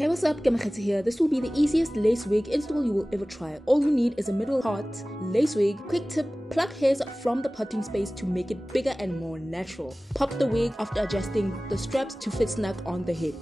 Hey what's up, Keamogetse here. This will be the easiest lace wig install you will ever try. All you need is a middle part lace wig. Quick tip, pluck hairs from the parting space to make it bigger and more natural. Pop the wig after adjusting the straps to fit snug on the head.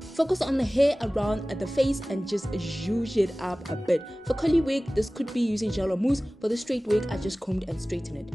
Focus on the hair around at the face and just zhuzh it up a bit. For curly wig, this could be using gel or mousse. For the straight wig, I just combed and straightened it.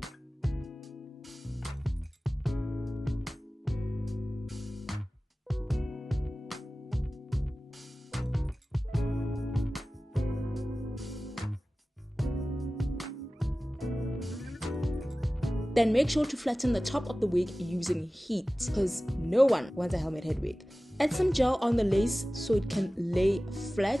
Then make sure to flatten the top of the wig using heat because no one wants a helmet head wig. Add some gel on the lace so it can lay flat.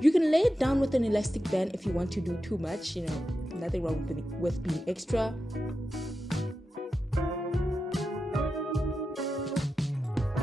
You can lay it down with an elastic band if you want to do too much, you know, nothing wrong with, with being extra.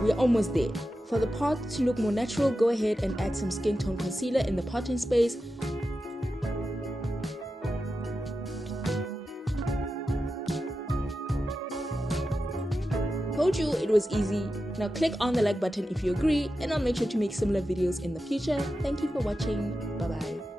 We're almost there. For the part to look more natural, go ahead and add some skin tone concealer in the parting space Told you it was easy. Now click on the like button if you agree and I'll make sure to make similar videos in the future. Thank you for watching. Bye bye.